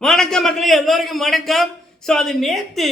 வணக்கம் மக்களே எல்லோருக்கும் வணக்கம். ஸோ அது நேற்று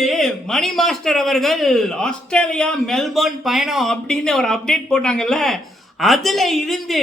மணி மாஸ்டர் அவர்கள் ஆஸ்திரேலியா மெல்போர்ன் பயணம் அப்படின்னு ஒரு அப்டேட் போட்டாங்கல்ல அதில் இருந்து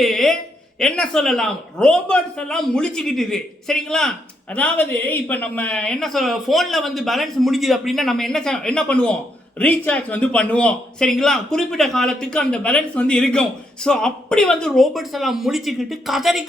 என்ன சொல்லலாம் ரோபோட்ஸ் எல்லாம் முழிச்சுக்கிட்டுது சரிங்களா? அதாவது இப்போ நம்ம என்ன சொல்ல ஃபோனில் வந்து பேலன்ஸ் முடிஞ்சுது அப்படின்னா நம்ம என்ன என்ன பண்ணுவோம்? ரீசார்ஜ் வந்து பண்ணுவோம். சரிங்களா? குறிப்பிட்ட காலத்துக்கு அந்த பேலன்ஸ் வந்து இருக்கும். ஸோ அப்படி வந்து ரோபோட்ஸ் எல்லாம் முழிச்சுக்கிட்டு கதறி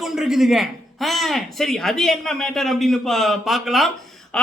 சரி அது என்ன மேட்டர் அப்படின்னு பா பார்க்கலாம்.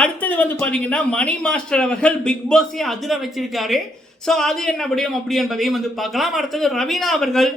அடுத்தது வந்து பார்த்தீங்கன்னா மணி மாஸ்டர் அவர்கள் பிக் பாஸே அதிர வச்சிருக்காரு. ஸோ அது என்ன விடயம் அப்படி என்பதையும் வந்து பார்க்கலாம். அடுத்தது ரவீனா அவர்கள்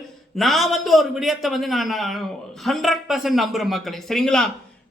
நான் வந்து ஒரு விடயத்தை வந்து நான் ஹண்ட்ரட் பர்சன்ட் நம்புகிறேன் மக்களே சரிங்களா?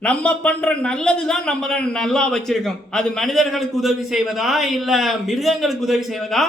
நம்ம பண்ணுற நல்லது தான் நம்ம தான் நல்லா வச்சுருக்கோம். அது மனிதர்களுக்கு உதவி செய்வதா இல்லை மிருகங்களுக்கு உதவி செய்வதா?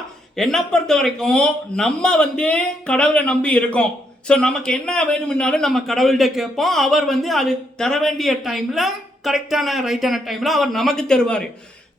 என்னை பொறுத்த வரைக்கும் நம்ம வந்து கடவுளை நம்பி இருக்கோம். ஸோ நமக்கு என்ன வேணும்னாலும் நம்ம கடவுள்கிட்ட கேட்போம். அவர் வந்து அது தர வேண்டிய டைமில் கரெக்டான ரைட்டான டைமில் அவர் நமக்கு தருவார்.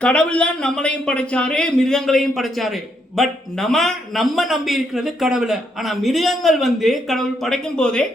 கடவுள் தான் நம்மளையும் படைச்சாரு மிருகங்களையும் படைச்சாரு. பட் நம்ம நம்ம நம்பி இருக்கிறது கடவுளை. ஆனால் மிருகங்கள் வந்து கடவுள் படைக்கும் போதே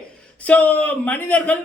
ஸோ மனிதர்கள்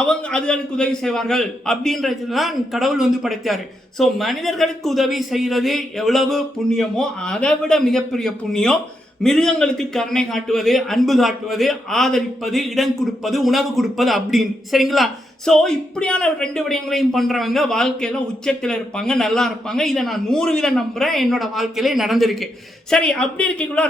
அவங்க அதுகளுக்கு உதவி செய்வார்கள் அப்படின்றது தான் கடவுள் வந்து படைத்தார் ஸோ மனிதர்களுக்கு உதவி செய்கிறது எவ்வளவு புண்ணியமோ அதை விட மிகப்பெரிய புண்ணியம் மிருகங்களுக்கு கருணை காட்டுவது அன்பு காட்டுவது ஆதரிப்பது இடம் கொடுப்பது உணவு கொடுப்பது அப்படின்னு. சரிங்களா? ஸோ இப்படியான ரெண்டு விடயங்களையும் பண்ணுறவங்க வாழ்க்கையில் உச்சத்தில் இருப்பாங்க நல்லா இருப்பாங்க. இதை நான் நூறு வீதம் நம்புகிறேன் என்னோட வாழ்க்கையிலே நடந்திருக்கு. சரி அப்படி இருக்கக்குள்ள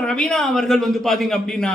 ரவீனா அவர்கள் வந்து பார்த்தீங்க அப்படின்னா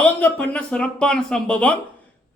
அவங்க பண்ண சிறப்பான சம்பவம்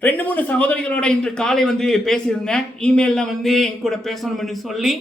ரெண்டு மூணு சகோதரிகளோட இன்று காலை வந்து பேசியிருந்தேன். இமெயிலில் வந்து என் கூட பேசணும்னு சொல்லி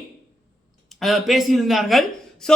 பேசியிருந்தார்கள். ஸோ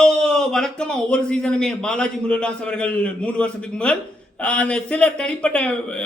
வழக்கமாக ஒவ்வொரு சீசனுமே பாலாஜி முருகதாஸ் அவர்கள் மூணு வருஷத்துக்கு முதல் அந்த சில தனிப்பட்ட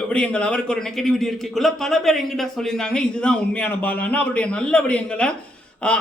விடயங்கள் அவருக்கு ஒரு நெகட்டிவிட்டி இருக்கக்குள்ள பல பேர் எங்கிட்ட சொல்லியிருந்தாங்க இதுதான் உண்மையான பாலான்னு. அவருடைய நல்ல விடயங்களை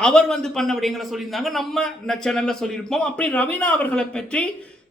அவர் வந்து பண்ண விடயங்களை சொல்லியிருந்தாங்க. நம்ம சேனலில் சொல்லியிருப்போம். அப்படி ரவீனா அவர்களை பற்றி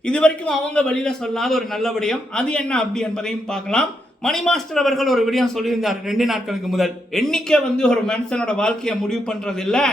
இது வரைக்கும் அவங்க வழியில் சொல்லாத ஒரு நல்ல விடயம் அது என்ன அப்படி என்பதையும் பார்க்கலாம். மணி மாஸ்டர் அவர்கள் ஒரு விடயம் சொல்லியிருந்தார் ரெண்டு நாட்களுக்கு முதல். எண்ணிக்கை வந்து ஒரு மனுஷனோட வாழ்க்கையை முடிவு பண்ணுறது இல்லை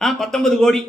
ஆ பத்தொன்பது கோடி.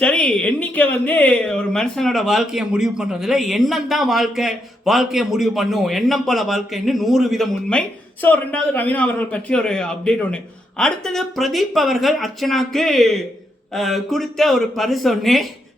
சரி எண்ணிக்கை வந்து ஒரு மனுஷனோட வாழ்க்கையை முடிவு பண்ணுறதில்ல எண்ணம் தான் வாழ்க்கை வாழ்க்கையை முடிவு பண்ணும் எண்ணம் போல வாழ்க்கைன்னு நூறு வீதம் உண்மை. ஸோ ரெண்டாவது ரவீனா அவர்கள் பற்றி ஒரு அப்டேட் ஒன்று அடுத்தது பிரதீப் அவர்கள் அர்ச்சனாக்கு கொடுத்த ஒரு பரிசு ஒன்று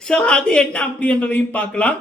ஸோ அது என்ன அப்படின்றதையும் பார்க்கலாம்.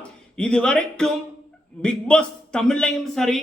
இது வரைக்கும் பிக் பாஸ் தமிழ்லையும் சரி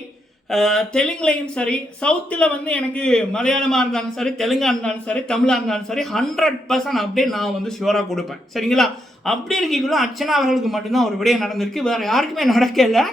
தெலுங்குலையும் சரி சவுத்தில் வந்து எனக்கு மலையாளமாக இருந்தாலும் சரி தெலுங்காக இருந்தாலும் சரி தமிழாக இருந்தாலும் சரி ஹண்ட்ரட் பர்சன்ட் அப்படியே நான் வந்து ஷுவராக கொடுப்பேன். சரிங்களா? அப்படி இருக்கீங்களோ அர்ச்சனா அவர்களுக்கு மட்டும்தான் ஒரு விடயம் நடந்திருக்கு வேறு யாருக்குமே நடக்கலை.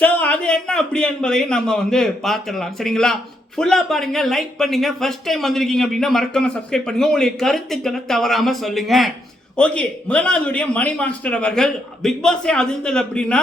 ஸோ அது என்ன அப்படி என்பதையும் நம்ம வந்து பார்த்துடலாம். சரிங்களா? ஃபுல்லாக பாருங்கள் லைக் பண்ணுங்கள் ஃபர்ஸ்ட் டைம் வந்திருக்கீங்க அப்படின்னா மறக்காமல் சப்ஸ்கிரைப் பண்ணுங்கள் உங்களுடைய கருத்துக்களை தவறாமல் சொல்லுங்கள் ஓகே முதலாவது மணி மாஸ்டர் அவர்கள். பிக் பாஸே அதிர்ந்தது அப்படின்னா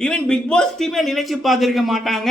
ஈவன் பிக் பாஸ் டீமே நினைச்சு பார்த்துருக்க மாட்டாங்க.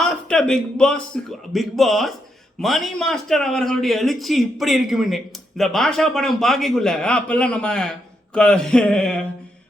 After Bigg Boss Bigg Boss Mani master அவர்களுடைய எழுச்சி இப்படி இருக்குமுன்னு இந்த பாஷா படம் பார்க்கக்குள்ள அப்பெல்லாம் நம்ம க-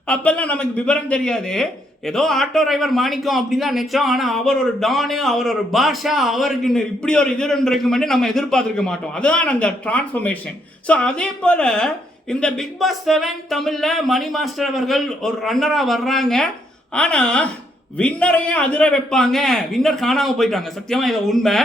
அப்பெல்லாம் நமக்கு விவரம் தெரியாது. ஏதோ ஆட்டோ டிரைவர் மாணிக்கம் அப்படின்னு தான் நினைச்சோம். ஆனால் அவர் ஒரு டானு அவர் ஒரு பாஷா அவருக்கு இப்படி ஒரு இது இருக்குமென்னு நம்ம எதிர்பார்த்திருக்க மாட்டோம். அதுதான் அந்த டிரான்ஸ்ஃபர்மேஷன் ஸோ அதே போல் இந்த பிக் பாஸ் செவன் தமிழில் மணி மாஸ்டர் அவர்கள் ஒரு ரன்னராக வர்றாங்க. ஆனால் வின்னரையே அதிர வைப்பாங்க. வின்னர் காணாமல் போயிட்டாங்க. சத்தியமாக இதை உண்மை.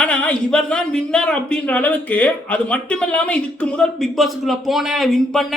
ஆனால் இவர் தான் வின்னர் அப்படின்ற அளவுக்கு அது மட்டுமில்லாமல் இதுக்கு முதல் பிக் பாஸுக்குள்ளே போன வின் பண்ண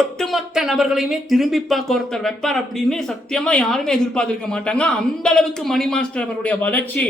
ஒட்டுமொத்த நபர்களையுமே திரும்பி பார்க்க ஒருத்தர் வைப்பார் அப்படின்னு சத்தியமாக யாருமே எதிர்பார்த்திருக்க மாட்டாங்க. அந்த அளவுக்கு மணி மாஸ்டர் அவருடைய வளர்ச்சி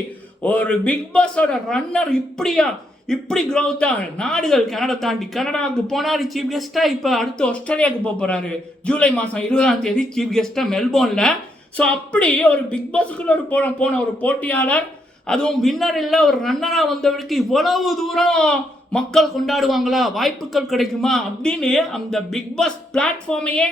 ஒரு பிக் பாஸோட ரன்னர் இப்படியா இப்படி க்ரோத் தான் நாடுகள் கனடா தாண்டி கனடாவுக்கு போனார் சீஃப் கெஸ்ட்டாக இப்போ அடுத்து ஆஸ்திரேலியாவுக்கு போக போகிறாரு ஜூலை மாதம் இருபதாம் தேதி சீஃப் கெஸ்ட்டாக மெல்போர்னில் ஸோ அப்படி ஒரு பிக் பாஸுக்குள்ள ஒரு போன போன ஒரு போட்டியாளர் அதுவும் வின்னர் இல்லை ஒரு ரன்னராக வந்தவருக்கு இவ்வளவு தூரம் மக்கள் கொண்டாடுவாங்களா வாய்ப்புகள் கிடைக்குமா அப்படின்னு அந்த பிக் பாஸ் பிளாட்ஃபார்மையே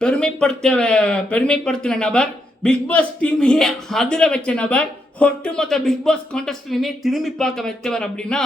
பெருமைப்படுத்த பெருமைப்படுத்தின நபர் பிக் பாஸ் டீமையே அதிர வச்ச நபர் ஒட்டுமொத்த பிக் பாஸ் கான்டெஸ்ட்லையுமே திரும்பி பார்க்க வைத்தவர் அப்படின்னா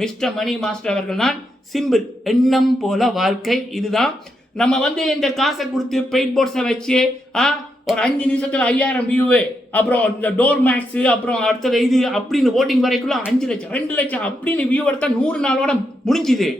மிஸ்டர் மணி மாஸ்டர் அவர்கள் தான். சிம்பிள் எண்ணம் போல வாழ்க்கை இதுதான். நம்ம வந்து இந்த காசை கொடுத்து பெயிட் போர்ட்ஸை வச்சு ஆ ஒரு அஞ்சு நிமிஷத்தில் ஐயாயிரம் வியூவு அப்புறம் இந்த டோர் மேக்ஸ் அப்புறம் அடுத்தது இது அப்படின்னு ஓட்டிங் வரைக்குள்ள அஞ்சு லட்சம் ரெண்டு லட்சம் அப்படின்னு வியூ எடுத்தால் நூறு நாளோட முடிஞ்சுது.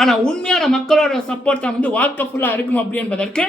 ஆனால் உண்மையான மக்களோட சப்போர்ட் தான் வந்து வாழ்க்கை ஃபுல்லாக இருக்கும் அப்படி என்பதற்கு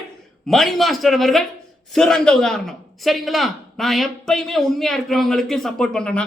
மணி மாஸ்டர் அவர்கள் சிறந்த உதாரணம். சரிங்களா? நான் எப்பயுமே உண்மையாக இருக்கிறவங்களுக்கு சப்போர்ட் பண்ணுறேன்னா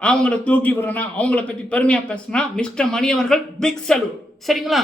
அவங்கள தூக்கி விடுறேன்னா அவங்கள பற்றி பெருமையாக பேசுனா மிஸ்டர் மணி அவர்கள் பிக் சலூட் சரிங்களா?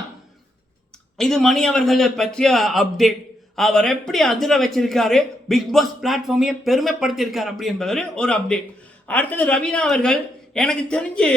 இது மணி அவர்களை பற்றிய அப்டேட் அவர் எப்படி அதிர வச்சிருக்காரு பிக் பாஸ் பிளாட்ஃபார்மையே பெருமைப்படுத்தியிருக்காரு அப்படி ஒரு அப்டேட் அடுத்தது ரவீனா அவர்கள் எனக்கு தெரிஞ்சு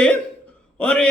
ஒரு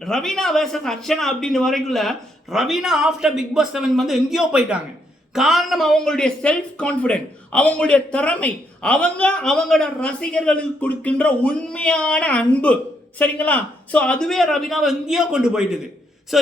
ரவீனா வேர்சஸ் அர்ச்சனா அப்படின்னு வரைக்குள்ள Raveena after Bigg Boss seven வந்து எங்கேயோ போயிட்டாங்க. காரணம் அவங்களுடைய செல்ஃப் கான்ஃபிடென்ட் அவங்களுடைய திறமை அவங்க அவங்களோட ரசிகர்களுக்கு கொடுக்கின்ற உண்மையான அன்பு. சரிங்களா? ஸோ அதுவே ரவீனாவை எங்கேயோ கொண்டு போயிட்டுது. ஸோ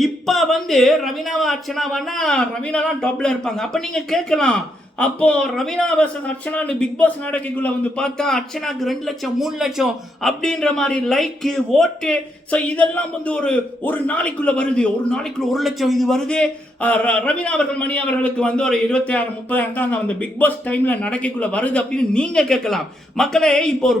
இப்போ வந்து ரவீனாவா அர்ச்சனாவானா ரவீனா தான் இருப்பாங்க. அப்போ நீங்கள் கேட்கலாம் அப்போ ரவீனா வர்சஸ் அர்ச்சனான்னு பிக் பாஸ் நாடகக்குள்ள வந்து பார்த்தா அர்ச்சனாக்கு ரெண்டு லட்சம் மூணு லட்சம் அப்படின்ற மாதிரி லைக்கு ஓட்டு ஸோ இதெல்லாம் வந்து ஒரு ஒரு நாளைக்குள்ள வருது. ஒரு நாளைக்குள்ள ஒரு லட்சம் இது வருது. ர- ரவீனா அவர்கள் மணி அவர்களுக்கு வந்து ஒரு இருபத்தி ஆறு முப்பதாயிரம் தான் அந்த பிக் பாஸ் டைம்ல நடக்கைக்குள்ள வருது அப்படின்னு நீங்க கேட்கலாம். மக்களே இப்போ ஒரு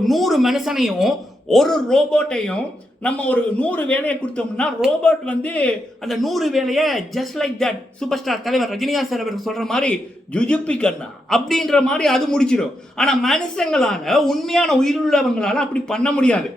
நூறு மனுஷனையும் ஒரு ரோபோட்டையும் நம்ம ஒரு நூறு வேலையை கொடுத்தோம்னா ரோபோட் வந்து அந்த நூறு வேலையை just like that super star தலைவர் ரஜினிகாந்த் சார் அவர்கள் சொல்கிற மாதிரி ஜுஜுப்பி கண்ணா அப்படின்ற மாதிரி அது முடிச்சிடும் ஆனால் மனுஷங்களால் உண்மையான உயிருள்ளவங்களால் அப்படி பண்ண முடியாது.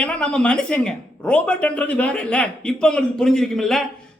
ஏன்னா நம்ம மனுஷங்க. ரோபோட்ன்றது வேற இல்லை. இப்போ உங்களுக்கு புரிஞ்சிருக்குமில்ல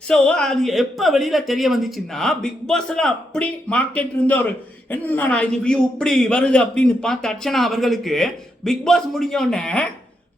ஸோ அது எப்போ வெளியில் தெரிய வந்துச்சுன்னா பிக் பாஸில் அப்படி மார்க்கெட் இருந்த ஒரு என்னடா இது வியூ இப்படி வருது அப்படின்னு பார்த்த அர்ச்சனா அவர்களுக்கு பிக் பாஸ் முடிஞ்சோடனே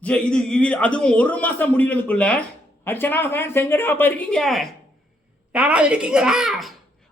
இது இது- அதுவும் ஒரு மாதம் முடிகிறதுக்குள்ள அர்ச்சனா ஃபேன்ஸ் எங்கடா இருக்கீங்க? யாராவது இருக்கீங்களா?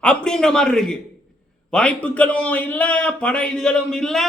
அப்படின்ற மாதிரி இருக்கு. வாய்ப்புகளும் இல்லை பட இதுகளும் இல்லை.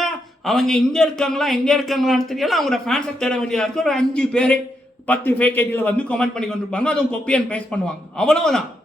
அவங்க இங்கே இருக்காங்களா எங்கே இருக்காங்களான்னு தெரியல. அவங்களோட ஃபேன்ஸை தேட வேண்டியதாக இருக்கு. ஒரு அஞ்சு பேர் பத்து ஃபேக் ஐடியில் வந்து கமெண்ட் பண்ணி கொண்டிருப்பாங்க. அதுவும் கொப்பி அண்ட் பேஸ் பண்ணுவாங்க. அவ்வளவுதான்.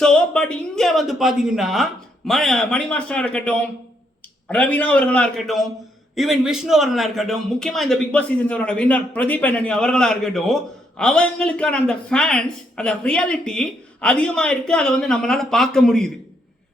ஸோ பட் இங்கே வந்து பார்த்தீங்கன்னா ம மணி மாஸ்டராக இருக்கட்டும் ரவீனா அவர்களாக இருக்கட்டும் ஈவன் விஷ்ணு அவர்களாக இருக்கட்டும் முக்கியமாக இந்த பிக் பாஸ் சீசன்ஸோட வின்னர் பிரதீப் அண்ணனி அவர்களாக இருக்கட்டும் அவங்களுக்கான அந்த ஃபேன்ஸ் அந்த ரியாலிட்டி அதிகமாக இருக்குது அதை வந்து நம்மளால் பார்க்க முடியுது.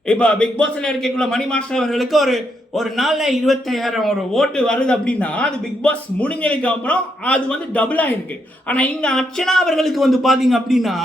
இப்போ பிக் பாஸில் இருக்கக்குள்ள மணி மாஸ்டர் அவர்களுக்கு ஒரு ஒரு நாளில் இருபத்தாயிரம் ஒரு ஓட்டு வருது அப்படின்னா அது பிக் பாஸ் முடிஞ்சதுக்கு அப்புறம் அது வந்து டபுள் ஆகிருக்கு ஆனால் இங்கே அர்ச்சனா அவர்களுக்கு வந்து பார்த்தீங்க அப்படின்னா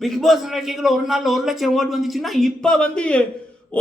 பிக் பாஸ் நடக்கக்குள்ள ஒரு நாளில் ஒரு லட்சம் ஓட்டு வந்துச்சுன்னா இப்போ வந்து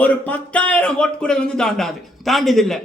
ஒரு பத்தாயிரம் ஓட் கூட வந்து தாண்டாது. தாண்டியதில்லை.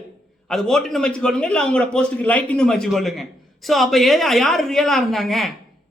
அது ஓட்டுன்னு வச்சுக்கொள்ளுங்க இல்லை அவங்களோட போஸ்ட்டுக்கு லைட்டுன்னு வச்சுக்கொள்ளுங்க. ஸோ அப்போ ஏ யார் ரியலாக இருந்தாங்க?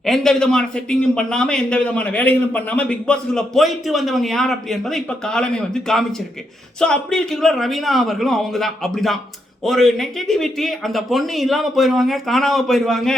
எந்த விதமான செட்டிங்கும் பண்ணாமல் எந்த விதமான வேலைகளும் பண்ணாமல் பிக் பாஸ்க்குள்ளே போயிட்டு வந்தவங்க யார் அப்படி என்பதை இப்போ காலமே வந்து காமிச்சிருக்கு. ஸோ அப்படி இருக்கக்குள்ள ரவீனா அவர்களும் அவங்க தான் அப்படிதான். ஒரு நெகட்டிவிட்டி அந்த பொண்ணு இல்லாமல் போயிடுவாங்க காணாமல் போயிடுவாங்க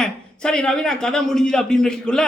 சரி ரவீனா கதை முடிஞ்சுது அப்படின்றதுக்குள்ள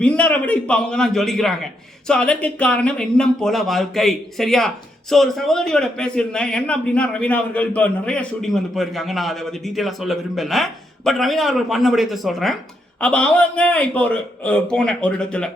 வின்னரை விட இப்போ அவங்க தான் ஜொலிக்கிறாங்க. ஸோ அதற்கு காரணம் எண்ணம் போல வாழ்க்கை. சரியா? ஸோ ஒரு சகோதரியோட பேசியிருந்தேன். என்ன அப்படின்னா ரவீனா அவர்கள் இப்போ நிறைய ஷூட்டிங் வந்து போயிருக்காங்க. நான் அதை வந்து டீட்டெயிலாக சொல்ல விரும்பல. பட் ரவீனா அவர்கள் பண்ண விடயத்தை சொல்கிறேன் அப்போ அவங்க இப்போ ஒரு போனேன் போன ஒரு இடத்துல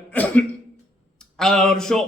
ஒரு ஷோ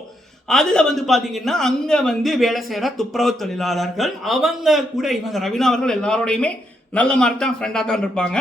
அதில் வந்து பார்த்தீங்கன்னா அங்கே வந்து வேலை செய்கிற துப்புரவு தொழிலாளர்கள் அவங்க கூட இவங்க ரவீனா அவர்கள் எல்லாரோடையுமே நல்ல மாதிரி தான் ஃப்ரெண்டாக தான் இருப்பாங்க.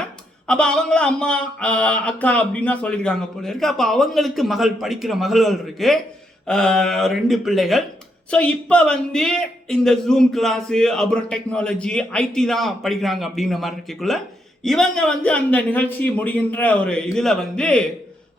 அப்போ அவங்கள அம்மா அக்கா அப்படின்னு தான் சொல்லியிருக்காங்க போல இருக்கு. அப்போ அவங்களுக்கு மகள் படிக்கிற மகள்கள் இருக்குது ரெண்டு பிள்ளைகள். ஸோ இப்போ வந்து இந்த ஜூம் கிளாஸு அப்புறம் டெக்னாலஜி ஐடி தான் படிக்கிறாங்க அப்படிங்கிற மாதிரி இருக்கக்குள்ள இவங்க வந்து அந்த நிகழ்ச்சி முடிகின்ற ஒரு இதில் வந்து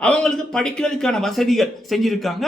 அவங்களுக்கு படிக்கிறதுக்கான வசதிகள் செஞ்சுருக்காங்க.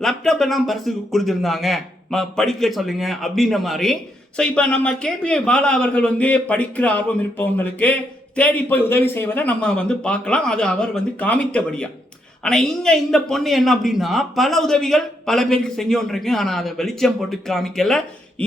லேப்டாப் எல்லாம் பரிசு கொடுத்துருந்தாங்க. ம- படிக்க சொல்லுங்க அப்படின்ற மாதிரி. ஸோ இப்போ நம்ம கேபிஐ பாலா அவர்கள் வந்து படிக்கிற ஆர்வம் இருப்பவங்களுக்கு தேடி போய் உதவி செய்வதை நம்ம வந்து பார்க்கலாம். அது அவர் வந்து காமித்தபடியாக ஆனால் இங்கே இந்த பொண்ணு என்ன அப்படின்னா பல உதவிகள் பல பேருக்கு செஞ்சு கொண்டிருக்கு. ஆனால் அதை வெளிச்சம் போட்டு காமிக்கல.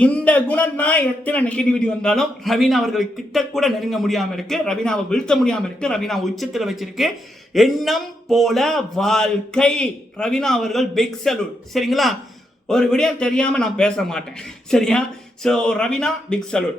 இந்த குணம் தான் எத்தனை நெகட்டிவிட்டி வந்தாலும் ரவீனா அவர்கள் கிட்ட கூட நெருங்க முடியாமல் இருக்கு. ரவீனாவை வீழ்த்த முடியாமல் இருக்கு. ரவீனா உச்சத்தில் வச்சிருக்கு. எண்ணம் போல வாழ்க்கை. ரவீனா அவர்கள் பிக் சலூட் சரிங்களா? ஒரு விடயம் தெரியாமல் நான் பேச மாட்டேன். சரியா? ஸோ ரவீனா பிக் சலூட்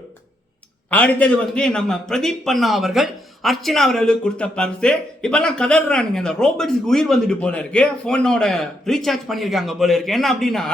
அடுத்தது வந்து நம்ம பிரதீப் பண்ணா அவர்கள் அர்ச்சனா அவர்களுக்கு கொடுத்த பரிசு இப்பெல்லாம் கதறானுங்க இந்த ரோபோட்ஸ்க்கு உயிர் வந்துட்டு போல இருக்கு. போனோட ரீசார்ஜ் பண்ணியிருக்காங்க போல இருக்கு. என்ன அப்படின்னா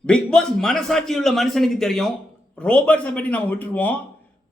பிக் பாஸ் மனசாட்சி உள்ள மனுஷனுக்கு தெரியும். ரோபோட்ஸை பற்றி நம்ம விட்டுருவோம்.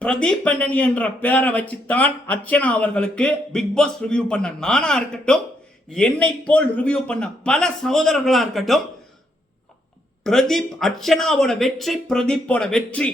பிரதீப் பெண்டனி என்ற பேரை வச்சுத்தான் அர்ச்சனா அவர்களுக்கு பிக் பாஸ் ரிவ்யூ பண்ண நானா இருக்கட்டும் என்னை போல் ரிவ்யூ பண்ண பல சகோதரர்களா இருக்கட்டும் பிரதீப் அர்ச்சனாவோட வெற்றி பிரதீப்போட வெற்றி.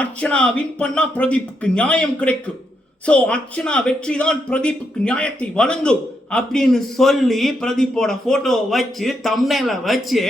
அர்ச்சனா வின் பண்ணா பிரதீப்புக்கு நியாயம் கிடைக்கும். ஸோ அர்ச்சனா வெற்றி தான் பிரதீப்புக்கு நியாயத்தை வழங்கும் அப்படின்னு சொல்லி பிரதீப்போட ஃபோட்டோவை வச்சு தம்னையில வச்சு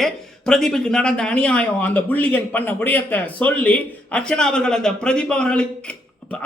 பிரதீபுக்கு நடந்த அநியாயம் அந்த புள்ளிகன் பண்ண விடயத்தை சொல்லி அர்ச்சனா அவர்கள் அந்த பிரதீப் அவர்களுக்கு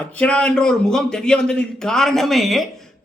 அர்ச்சனா என்ற ஒரு முகம் தெரிய வந்ததுக்கு காரணமே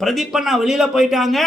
பிரதீப் அண்ணா வெளியில போயிட்டாங்க.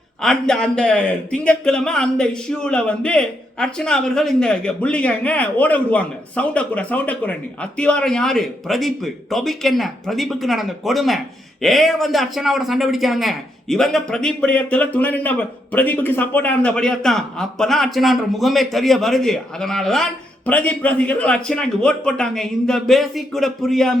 அந்த அந்த திங்கட்கிழமை அந்த இஷ்யூவில் வந்து அர்ச்சனா அவர்கள் இந்த புள்ளிகங்க ஓட விடுவாங்க. சவுண்ட குறை சவுண்ட அத்திவாரம் யாரு? பிரதீப் டொபிக் என்ன? பிரதீப்புக்கு நடந்த கொடுமை. ஏன் வந்து அர்ச்சனாவோட சண்டை பிடிச்சாங்க இவங்க பிரதீப் படியத்துல துணை நின்ற பிரதீப்புக்கு சப்போர்ட்டாக இருந்தபடியாக தான் அப்போ தான் அர்ச்சனான்ற முகமே தெரிய வருது. அதனாலதான் பிரதீப் ரசிகர்கள் அர்ச்சனாக்கு ஓட் போட்டாங்க. இந்த பேசிக் கூட புரியாம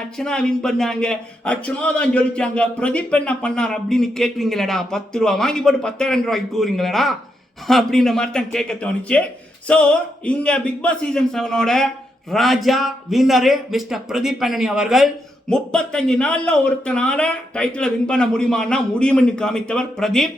அர்ச்சனா வின் பண்ணாங்க. அர்ச்சனா தான் ஜொலிச்சாங்க. பிரதீப் என்ன பண்ணார் அப்படின்னு கேட்குறீங்களேடா பத்து ரூபா வாங்கி போட்டு பத்தாயிரம் ரூபாய்க்கு கூறீங்களேடா அப்படின்ற மாதிரி தான் கேட்க தோணுச்சு. ஸோ இங்க பிக் பாஸ் சீசன் செவனோட ராஜா வின்னரு மிஸ்டர் பிரதீப் பண்ணனி அவர்கள். முப்பத்தஞ்சு நாளில் ஒருத்தனால டைட்டிலை வின் பண்ண முடியுமான்னா முடியும்னு காமித்தவர் பிரதீப்.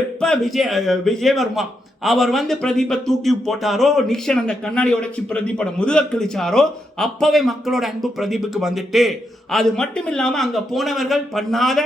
எப்ப விஜய் விஜயவர்மா? அவர் வந்து பிரதீப்பை தூக்கி போட்டாரோ நிக்ஷன் அந்த கண்ணாடி உடைச்சி பிரதீபோட முதுக கிழிச்சாரோ அப்பவே மக்களோட அன்பு பிரதீபுக்கு வந்துட்டு. அது மட்டும் இல்லாம அங்க போனவர்கள் பண்ணாத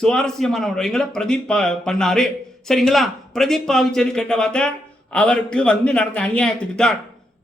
சுவாரஸ்யமான விடயங்களை பிரதீப் பண்ணாரு. சரிங்களா? பிரதீப் பாவிச்சது கெட்ட வார்த்தை அவருக்கு வந்து நடந்த அநியாயத்துக்கு தான்.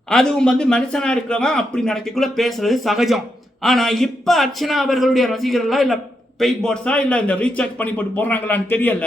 அதுவும் வந்து மனுஷனா இருக்கிறவன் அப்படி நடக்கக்குள்ள பேசுறது சகஜம். ஆனா இப்ப அர்ச்சனா அவர்களுடைய ரசிகர்களா இல்ல பெய் போர்ட்ஸா இல்ல இந்த ரீசார்ஜ் பண்ணி போட்டு போடுறாங்களான்னு தெரியல.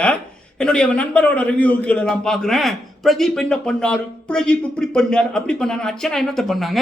என்னுடைய நண்பரோட ரிவ்யூக்கள் எல்லாம் பார்க்குறேன் பிரதீப் என்ன பண்ணாரு? பிரதீப் இப்படி பண்ணார். அப்படி பண்ணாரு. அர்ச்சனா என்னத்தை பண்ணாங்க?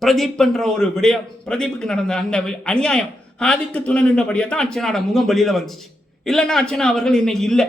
பிரதீப் பண்ற ஒரு விடயம் பிரதீப்புக்கு நடந்த அந்த அநியாயம் அதுக்கு துணை நின்றபடியே தான் அர்ச்சனாவோட முகம் வெளியில வந்துச்சு. இல்லைன்னா அர்ச்சனா அவர்கள் இன்னைக்கு இல்லை.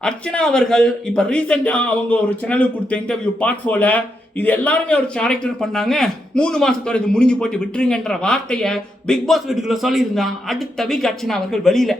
அர்ச்சனா அவர்கள் இப்ப ரீசெண்டா அவங்க ஒரு சேனலுக்கு கொடுத்த இன்டர்வியூ பார்ட் ஃபோர்ல இது எல்லாருமே ஒரு கேரக்டர் பண்ணாங்க. மூணு மாசத்தோட இது முடிஞ்சு போட்டு விட்டுருங்கன்ற வார்த்தையை பிக் பாஸ் வீட்டுக்குள்ள சொல்லியிருந்தான் அடுத்த வீக் அர்ச்சனா அவர்கள் வெளியில.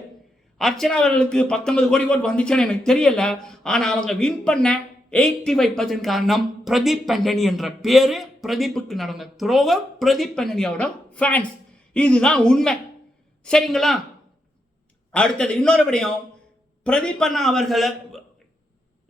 அர்ச்சனா அவர்களுக்கு பத்தொன்பது கோடி ஓட்டு வந்துச்சான்னு எனக்கு தெரியல. ஆனா அவங்க வின் பண்ண எயிட்டி ஃபைவ் பர்சன்ட் காரணம் பிரதீப் அண்டனி என்ற பேரு. பிரதீப்புக்கு நடந்த துரோகம் பிரதீப் பண்டனியோட ஃபேன்ஸ் இதுதான் உண்மை. சரிங்களா? அடுத்தது இன்னொரு விடயம். பிரதீப் அண்ணா அவர்களை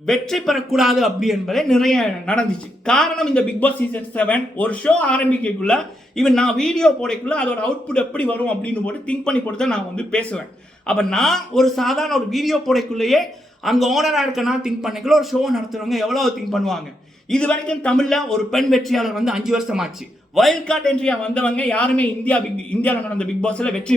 வெற்றி பெறக்கூடாது அப்படி என்பதே நிறைய நடந்துச்சு. காரணம் இந்த பிக் பாஸ் சீசன் செவன் ஒரு ஷோ ஆரம்பிக்கக்குள்ள இவன் நான் வீடியோ போடக்குள்ள அதோட அவுட்புட் எப்படி வரும் அப்படின்னு போட்டு திங்க் பண்ணி போட்டு தான் நான் வந்து பேசுவேன். அப்போ நான் ஒரு சாதாரண ஒரு வீடியோ போடக்குள்ளேயே அங்கே ஓனராக இருக்கனா திங்க் பண்ணிக்கல. ஒரு ஷோ நடத்துறவங்க எவ்வளவு திங்க் பண்ணுவாங்க? இது வரைக்கும் தமிழ்ல ஒரு பெண் வெற்றியாளர் வந்து அஞ்சு வருஷம் ஆச்சு வைல்ட் கார்ட் என்ட்ரியா வந்தவங்க யாருமே இந்தியா பிக் இந்தியாவில் நடந்த பிக் பாஸில் வெற்றி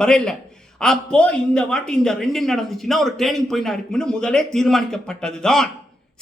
பெறல அப்போ இந்த வாட்டி இந்த ரெண்டு நடந்துச்சுன்னா ஒரு ட்ரைனிங் பாயிண்டா இருக்கும்னு முதலே தீர்மானிக்கப்பட்டதுதான்.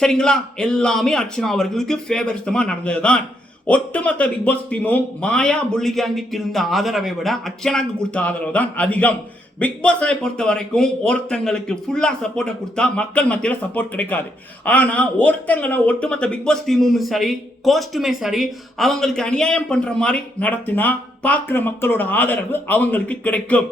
சரிங்களா? எல்லாமே அர்ச்சனா அவர்களுக்கு ஃபேவரிசமா நடந்ததுதான். ஒட்டுமொத்த பிக் பாஸ் டீமும் மாயா புள்ளிகாங்கிக்கு இருந்த ஆதரவை விட அர்ச்சனாக்கு கொடுத்த ஆதரவு தான் அதிகம். பிக் பாஸை பொறுத்த வரைக்கும் ஒருத்தங்களுக்கு ஃபுல்லாக சப்போர்ட்டை கொடுத்தா மக்கள் மத்தியில் சப்போர்ட் கிடைக்காது. ஆனால் ஒருத்தங்களை ஒட்டுமொத்த பிக் பாஸ் டீமும் சரி கோஸ்ட்டுமே சரி அவங்களுக்கு அநியாயம் பண்ணுற மாதிரி நடத்தினா பார்க்குற மக்களோட ஆதரவு அவங்களுக்கு கிடைக்கும்.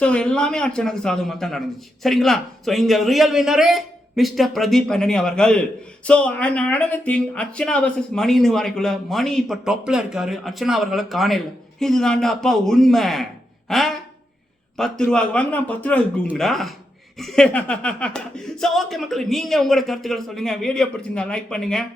ஸோ எல்லாமே அர்ச்சனாக்கு சாதகமாக தான் நடந்துச்சு. சரிங்களா? ஸோ இங்கே ரியல் வின்னரே மிஸ்டர் பிரதீப் அண்ணனி அவர்கள். So and another thing Archana versus மணின்னு வரைக்குள்ள மணி இப்போ டொப்பில் இருக்காரு. அர்ச்சனா அவர்களை காணல இதுதான்டா அப்பா உண்மை. ஆ? பத்து ரூபாய்க்கு வாங்கினா பத்து ரூபாய்க்கு இருக்குங்கடா ஸோ ஓகே மக்கள் நீங்கள் உங்களோட கருத்துக்களை சொல்லுங்கள் வீடியோ பிடிச்சிருந்தா லைக் பண்ணுங்கள்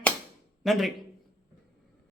நன்றி.